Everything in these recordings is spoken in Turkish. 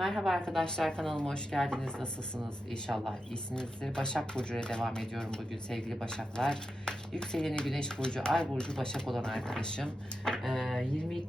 Merhaba arkadaşlar kanalıma hoş geldiniz. Nasılsınız? İnşallah iyisinizdir. Başak Burcu'ya devam ediyorum bugün sevgili Başaklar. Yükseleni Güneş Burcu, Ay Burcu Başak olan arkadaşım. Ee,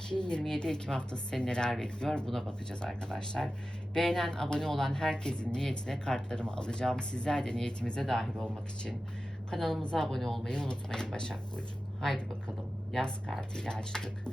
22-27 Ekim haftası seni neler bekliyor buna bakacağız arkadaşlar. Beğenen, abone olan herkesin niyetine kartlarımı alacağım. Sizler de niyetimize dahil olmak için kanalımıza abone olmayı unutmayın Başak Burcu. Haydi bakalım yaz kartıyla açtık.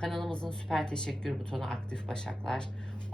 Kanalımızın süper teşekkür butonu aktif Başaklar.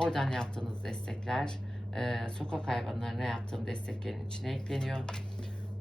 Oradan yaptığınız destekler e, sokak hayvanlarına yaptığım desteklerin içine ekleniyor.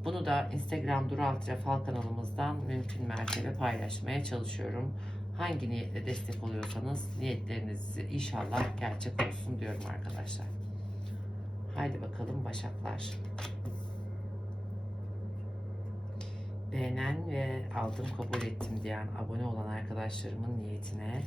Bunu da Instagram Dural Fal kanalımızdan mümkün mertebe paylaşmaya çalışıyorum. Hangi niyetle destek oluyorsanız niyetleriniz inşallah gerçek olsun diyorum arkadaşlar. Haydi bakalım Başaklar. Beğenen ve aldım kabul ettim diyen abone olan arkadaşlarımın niyetine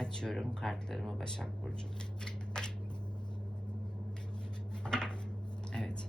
açıyorum kartlarımı Başak Burcu. Evet.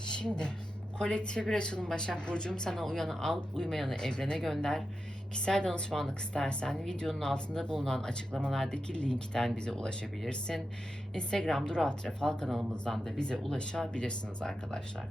Şimdi kolektife bir açılım Başak Burcu'm sana uyanı al, uymayanı evrene gönder. Kişisel danışmanlık istersen videonun altında bulunan açıklamalardaki linkten bize ulaşabilirsin. Instagram Dural Fal kanalımızdan da bize ulaşabilirsiniz arkadaşlar.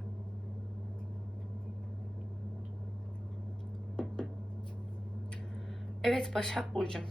Evet Başak Burcu'm.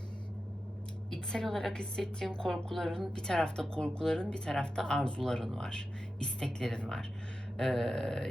İçsel olarak hissettiğim korkuların bir tarafta korkuların bir tarafta arzuların var. isteklerin var. Ee,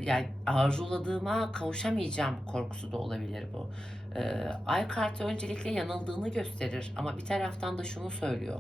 yani arzuladığıma kavuşamayacağım korkusu da olabilir bu. Ee, ay kartı öncelikle yanıldığını gösterir ama bir taraftan da şunu söylüyor.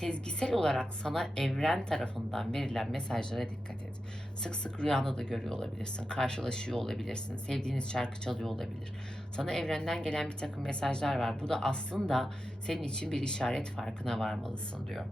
Sezgisel olarak sana evren tarafından verilen mesajlara dikkat et. Sık sık rüyanda da görüyor olabilirsin, karşılaşıyor olabilirsin, sevdiğiniz şarkı çalıyor olabilir. Sana evrenden gelen bir takım mesajlar var. Bu da aslında senin için bir işaret farkına varmalısın diyor.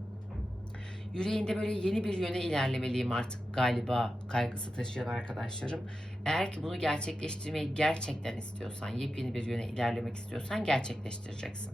Yüreğinde böyle yeni bir yöne ilerlemeliyim artık galiba kaygısı taşıyan arkadaşlarım. Eğer ki bunu gerçekleştirmeyi gerçekten istiyorsan, yepyeni bir yöne ilerlemek istiyorsan gerçekleştireceksin.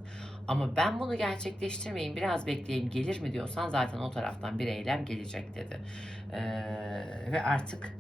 Ama ben bunu gerçekleştirmeyin, biraz bekleyeyim gelir mi diyorsan zaten o taraftan bir eylem gelecek dedi. Ee, ve artık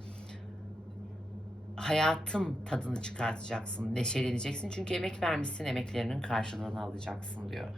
hayatın tadını çıkartacaksın, neşeleneceksin. Çünkü emek vermişsin, emeklerinin karşılığını alacaksın diyor.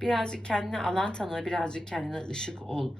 Birazcık kendine alan tanı, birazcık kendine ışık ol.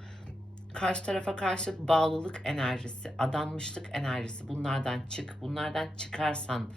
Karşı tarafa karşı bağlılık enerjisi, adanmışlık enerjisi bunlardan çık. Bunlardan çıkarsan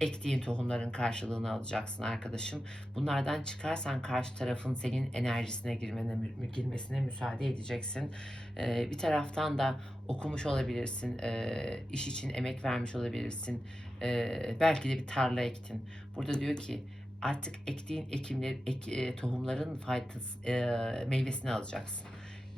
ektiğin tohumların karşılığını alacaksın arkadaşım. Bunlardan çıkarsan karşı tarafın senin enerjisine girmene, girmesine müsaade edeceksin. Ee, bir taraftan da okumuş olabilirsin, e, iş için emek vermiş olabilirsin. E, belki de bir tarla ektin. Burada diyor ki artık ektiğin ekimler, ek, e, tohumların faydası, e, meyvesini alacaksın.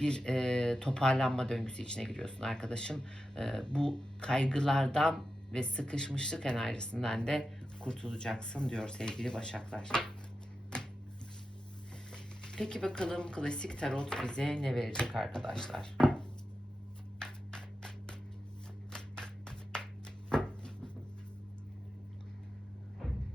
Bir e, toparlanma döngüsü içine giriyorsun arkadaşım. E, bu kaygılardan ve sıkışmışlık enerjisinden de kurtulacaksın diyor sevgili Başaklar. Peki bakalım klasik tarot bize ne verecek arkadaşlar?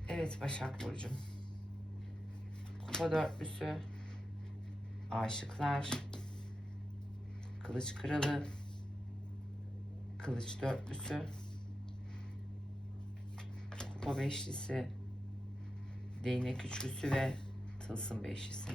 Evet Başak Burcu'm. Kupa dörtlüsü. Aşıklar. Kılıç kralı. Kılıç dörtlüsü. Kupa beşlisi. Değnek üçlüsü ve tılsım beşlisi.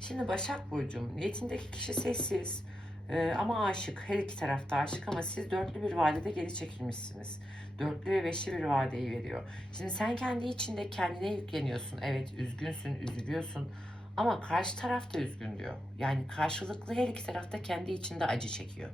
Şimdi Başak Burcu'm niyetindeki kişi sessiz ee, ama aşık. Her iki tarafta aşık ama siz dörtlü bir vadede geri çekilmişsiniz. Dörtlü ve beşli bir vadeyi veriyor. Şimdi sen kendi içinde kendine yükleniyorsun. Evet üzgünsün, üzülüyorsun. Ama karşı taraf da üzgün diyor. Yani karşılıklı her iki tarafta kendi içinde acı çekiyor.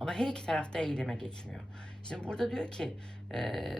Ama her iki tarafta eyleme geçmiyor. Şimdi burada diyor ki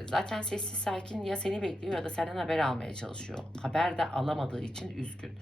zaten sessiz sakin ya seni bekliyor ya da senden haber almaya çalışıyor. Haber de alamadığı için üzgün.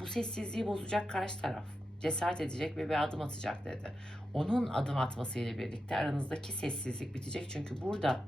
Bu sessizliği bozacak karşı taraf. Cesaret edecek ve bir adım atacak dedi. Onun adım atmasıyla birlikte aranızdaki sessizlik bitecek. Çünkü burada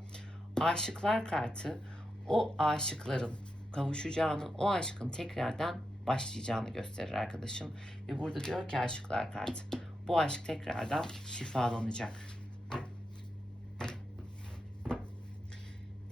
aşıklar kartı o aşıkların kavuşacağını, o aşkın tekrardan başlayacağını gösterir arkadaşım. Ve burada diyor ki aşıklar kartı bu aşk tekrardan şifalanacak.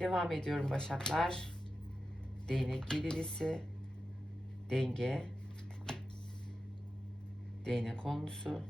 Devam ediyorum Başaklar. Değnek yedilisi, denge, değnek onlusu,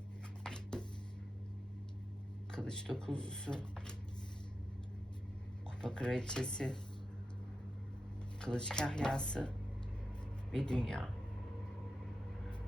kılıç dokuzlusu, kupa kraliçesi, kılıç kahyası ve dünya.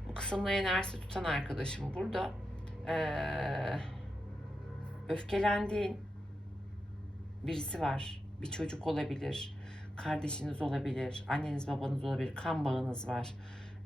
Bu kısımlı enerjisi tutan arkadaşım burada eee, öfkelendiğin birisi var. Bir çocuk olabilir, kardeşiniz olabilir, anneniz babanız olabilir, kan bağınız var.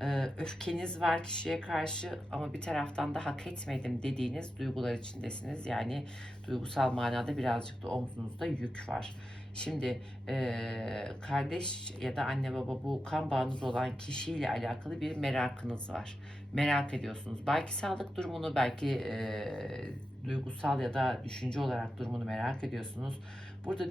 Eee, öfkeniz var kişiye karşı ama bir taraftan da hak etmedim dediğiniz duygular içindesiniz. Yani duygusal manada birazcık da omzunuzda yük var. Şimdi eee, kardeş ya da anne baba bu kan bağınız olan kişiyle alakalı bir merakınız var. Merak ediyorsunuz. Belki sağlık durumunu, belki eee, duygusal ya da düşünce olarak durumunu merak ediyorsunuz. Burada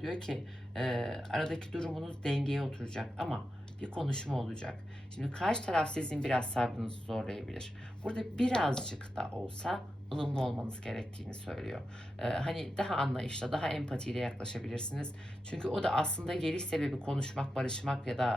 diyor ki eee, aradaki durumunuz dengeye oturacak ama bir konuşma olacak. Şimdi karşı taraf sizin biraz sabrınızı zorlayabilir. Burada birazcık da olsa ılımlı olmanız gerektiğini söylüyor. Ee, hani daha anlayışla, daha empatiyle yaklaşabilirsiniz. Çünkü o da aslında geliş sebebi konuşmak, barışmak ya da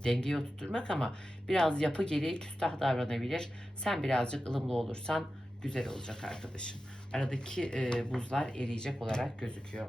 e, dengeyi oturtturmak ama biraz yapı gereği küstah davranabilir. Sen birazcık ılımlı olursan güzel olacak arkadaşım. Aradaki e, buzlar eriyecek olarak gözüküyor.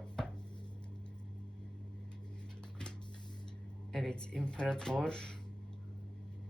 Evet, imparator,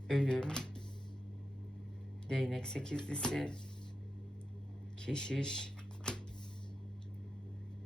ölüm, değnek sekizlisi, keşiş,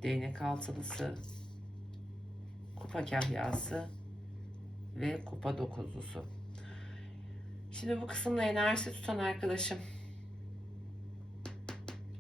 değnek altılısı, kupa kahyası ve kupa dokuzlusu. Şimdi bu kısımda enerjisi tutan arkadaşım.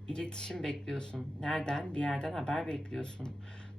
İletişim bekliyorsun. Nereden? Bir yerden haber bekliyorsun.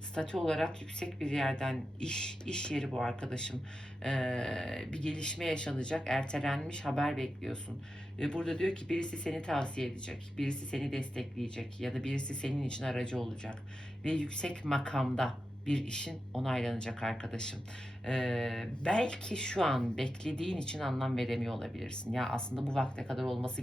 Statü olarak yüksek bir yerden iş iş yeri bu arkadaşım. Ee, bir gelişme yaşanacak. Ertelenmiş haber bekliyorsun. Ve burada diyor ki birisi seni tavsiye edecek. Birisi seni destekleyecek. Ya da birisi senin için aracı olacak. Ve yüksek makamda bir işin onaylanacak arkadaşım. Ee, belki şu an beklediğin için anlam veremiyor olabilirsin. Ya aslında bu vakte kadar olması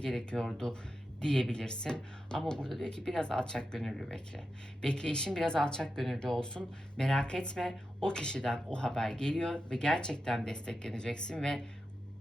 gerekiyordu diyebilirsin. Ama burada diyor ki biraz alçak gönüllü bekle. Bekleyişin biraz alçak gönüllü olsun. Merak etme o kişiden o haber geliyor ve gerçekten destekleneceksin ve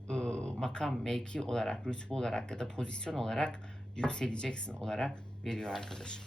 e, makam, mevki olarak, rütbe olarak ya da pozisyon olarak yükseleceksin olarak veriyor arkadaşım.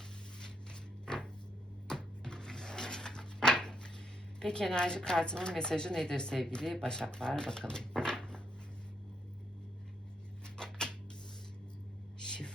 Peki enerji kartının mesajı nedir sevgili Başaklar bakalım.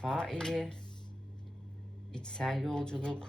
Şifa eli, içsel yolculuk,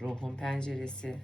ruhun penceresi,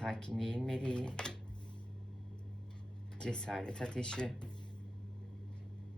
sakinliğin meleği, cesaret ateşi,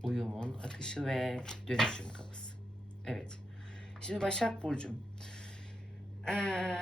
uyumun akışı ve dönüşüm kapısı. Evet. Şimdi Başak Burcu'm. Ee,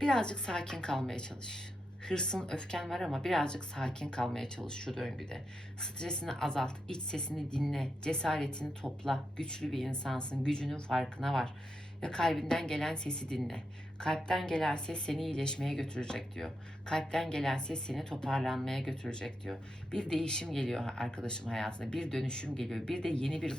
birazcık sakin kalmaya çalış. Hırsın, öfken var ama birazcık sakin kalmaya çalış şu döngüde. Stresini azalt, iç sesini dinle, cesaretini topla. Güçlü bir insansın, gücünün farkına var. Ve kalbinden gelen sesi dinle. Kalpten gelen ses seni iyileşmeye götürecek diyor. Kalpten gelen ses seni toparlanmaya götürecek diyor. Bir değişim geliyor arkadaşım hayatına. Bir dönüşüm geliyor. Bir de yeni bir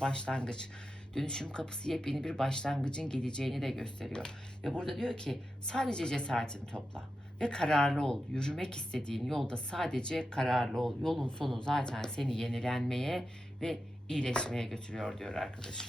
başlangıç. Dönüşüm kapısı yepyeni bir başlangıcın geleceğini de gösteriyor. Ve burada diyor ki sadece cesaretini topla ve kararlı ol. Yürümek istediğin yolda sadece kararlı ol. Yolun sonu zaten seni yenilenmeye ve iyileşmeye götürüyor diyor arkadaşım.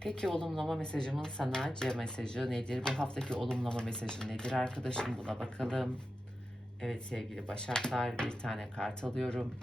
Peki olumlama mesajımın sana C mesajı nedir? Bu haftaki olumlama mesajı nedir arkadaşım? Buna bakalım. Evet sevgili Başaklar bir tane kart alıyorum.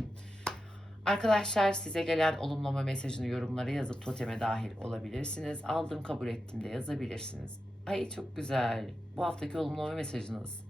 Arkadaşlar size gelen olumlama mesajını yorumlara yazıp toteme dahil olabilirsiniz. Aldım kabul ettim de yazabilirsiniz. Ay çok güzel. Bu haftaki olumlama mesajınız.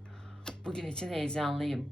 Bugün için heyecanlıyım.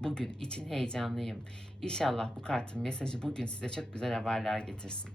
Bugün için heyecanlıyım. İnşallah bu kartın mesajı bugün size çok güzel haberler getirsin.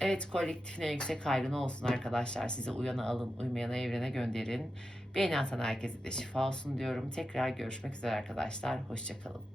Evet kolektifine yüksek hayrına olsun arkadaşlar. Size uyana alın, uymayana evrene gönderin. Beğeni atan herkese de şifa olsun diyorum. Tekrar görüşmek üzere arkadaşlar. Hoşçakalın.